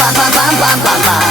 pam, pam, pam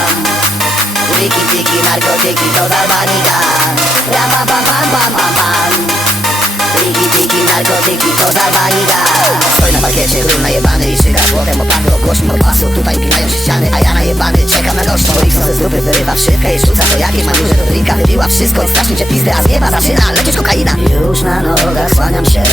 Wiki, tiki, narkotyki to z Albanika Ram, pam, pam, pam, pam, pam, pam Wiki, tiki, narkotyki to z Albanika Stoi na parkiecie, król najebany i szyga Złotem opady ogłośno od Tutaj pinają się ściany, a ja najebany Czekam na gości, bo ich są ze zdrówy Wyrywa szybkę i rzuca to jakieś Mam do drinka, wybiła wszystko i strasznie cię pizdy A z nieba zaczyna lecieć kokaina. Już na nogach kłaniam się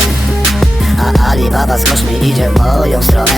a Alibaba z groszmi idzie w moją stronę.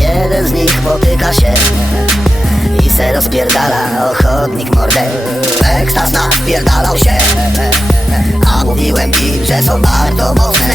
Jeden z nich potyka się rozpierdala ochotnik mordę. Ekstaz napierdalał się A mówiłem im, że są bardzo mocne.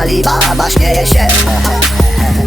Alibaba śmieje się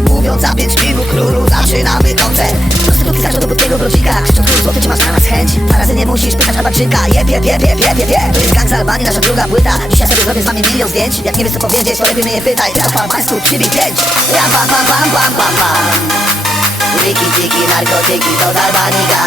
Mówiąc za pięć minut królu zaczynamy koncert. Prostytutki skaczą do krótkiego brodzika król złoty, czy masz na nas chęć? Dwa razy nie musisz pytać Albańczyka Jeb, jeb, jeb, jeb, jeb, jeb To jest gang z Albanii, nasza druga płyta. Dzisiaj sobie zrobię z wami milion zdjęć. Jak nie wiesz co powiedzieć, to lepiej mnie nie pytaj. Ja po albańsku przybij pięć. Ja pam, pam, pam, pam, pam, pam Wiki, tiki, narkotiki to z Albanika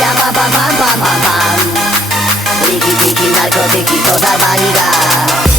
Ja pam, pam, pam, pam, pam, pam Wiki, tiki, narkotiki to z Albanika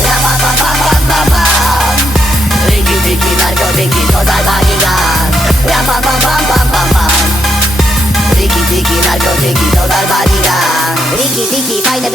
Ja pam, pam, pam, pam, pam, pam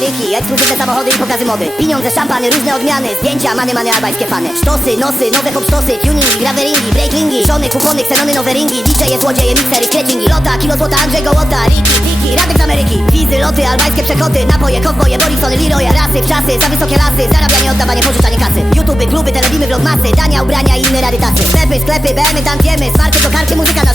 tiki, fajne bryki, ekskluzywne samochody i pokazy mody. Pieniądze, szampany, różne odmiany, zdjęcia, many, many, albańskie fany. Sztosy, nosy, nowe hopstosy, tuningi, graveringi, breakingi. Żony, kupony, ksenony, nowe ringi, DJ-je, złodzieje, miksery, krecingi Lota, kilo złota, Andrzej Gołota, Riki, tiki, Radek z Ameryki. Wizy, loty, albańskie przechoty, napoje, kowboje, Borisony, Leroy Rasy, wczasy, za wysokie lasy, zarabianie, oddawanie, pożyczanie kasy. YouTube, kluby, telebimy, vlogmasy, dania, ubrania i inne rarytasy. Sklepy, sklepy, BM-y, tantiemy, smarty do karty, muzyka na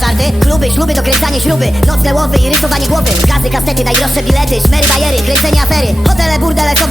żarty. Kluby, śluby, dokręcanie śruby, nocne łowy i rysowanie głowy. Gazy, kastety, najdroższe bilety, szmery, bajery, kręcenie afery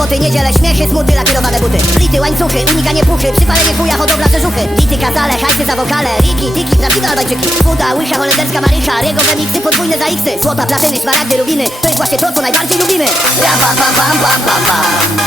Soboty, niedziele, śmiechy, smuty, lakierowane buty Plity, łańcuchy, unikanie puchy, przypalenie chuja, hodowla rzeżuchy Bity, kazale, hajsy za wokale, riki, tiki, prawdziwe albańczyki Fuda, łycha, holenderska marycha, regowe miksy, podwójne za xy Złota, platyny, szmaragdy, rubiny, to jest właśnie to, co najbardziej lubimy Ja pam, pam, pam, pam, pam,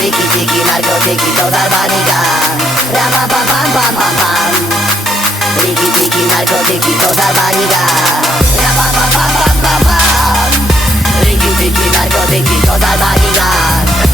Wiki, tiki, narkotyki to z Albanika Ja pam, pam, pam, pam, pam, Wiki, tiki, narkotyki to z Albanika Ja pam, pam, pam, pam, Wiki, tiki, narkotyki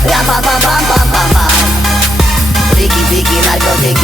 Rapa, pam, pam. Ricky, Ricky, narcotic.